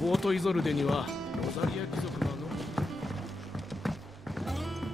ポートイゾルデにはロザリア貴族がの。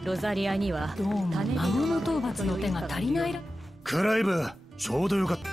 ロザリアにはどうも。種魔物討伐の手が足りないら。クライブちょうどよかった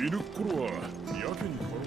いる頃はやけに顔を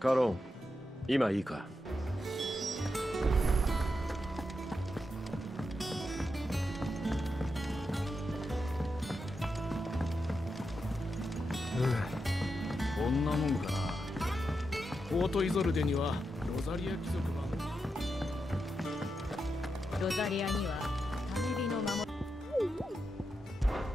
カロン今いいか？こんなもんかな。ポートイゾルデにはロザリア貴族が。ロザリアには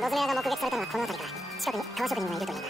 ロズレアが目撃されたのはこの辺りか近くに革職人がいるというんだ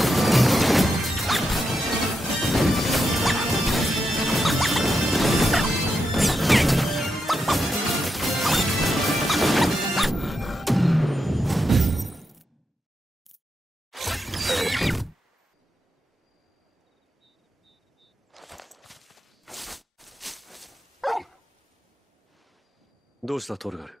どうしたトルガル？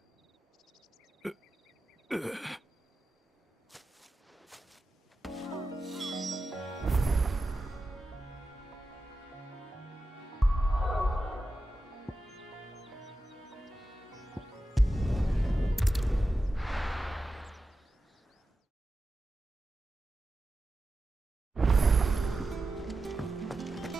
ええ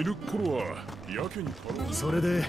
いる頃はやけにそれで